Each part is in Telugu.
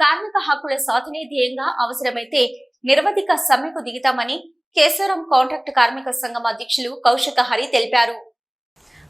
కార్మిక హక్కుల సాధనే ధ్యేయంగా అవసరమైతే నిరవధిక సమ్మెకు దిగుతామని కేశవరం కాంట్రాక్ట్ కార్మిక సంఘం అధ్యక్షులు కౌశిక హరి తెలిపారు.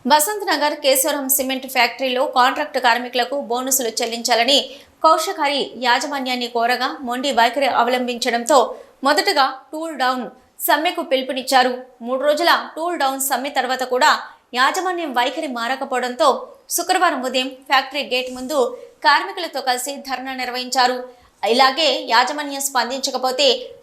వసంత్ నగర్ కేశవరం సిమెంట్ ఫ్యాక్టరీలో కాంట్రాక్ట్ కార్మికులకు బోనసులు చెల్లించాలని కౌశిక్ హరి యాజమాన్యాన్ని కోరగా మొండి వైఖరి అవలంబించడంతో మొదటగా టూల్ డౌన్ సమ్మెకు పిలుపునిచ్చారు. మూడు రోజుల టూల్ డౌన్ సమ్మె తర్వాత కూడా యాజమాన్యం వైఖరి మారకపోవడంతో శుక్రవారం ఉదయం ఫ్యాక్టరీ గేట్ ముందు కార్మికులతో కలిసి ధర్నా నిర్వహించారు. ఇలాగే యాజమాన్యం స్పందించకపోతే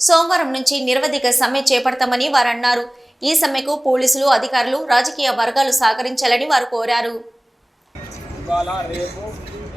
సోమవారం నుంచి నిరవధిక సమ్మె చేపడతామని వారు అన్నారు ఈ సమ్మెకు పోలీసులు అధికారులు రాజకీయ వర్గాలు సహకరించాలని వారు కోరారు. ఇవాళ రేపు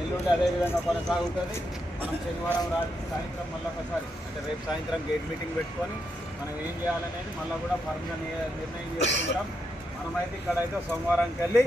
ఎల్లుండి అదే కొనసాగుతుంది. మనం శనివారం రాత్రి సాయంత్రం మళ్ళీ ఒకసారి అంటే రేపు సాయంత్రం గేట్ మీటింగ్ పెట్టుకొని మనం ఏం చేయాలనేది మళ్ళీ కూడా ఫర్మ్గా నిర్ణయం చేసుకుంటాం. మనమైతే ఇక్కడైతే సోమవారంకి వెళ్ళి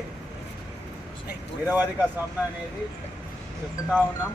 నిరవధిక సమ్మె అనేది చెప్తా ఉన్నాం.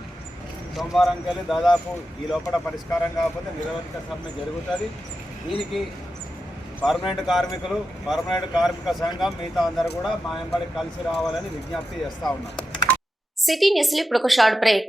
సోమవారంకి వెళ్ళి దాదాపు ఈ లోపల పరిష్కారం కాకపోతే నిరవధిక సమ్మె జరుగుతుంది. దీనికి పర్మనెంట్ కార్మికులు పర్మనెంట్ కార్మిక సంఘం మిగతా అందరూ కూడా మా వెంబడి కలిసి రావాలని విజ్ఞప్తి చేస్తా ఉన్నాం. సిటీ న్యూస్లో ఇప్పుడు ఒక షార్ట్ బ్రేక్.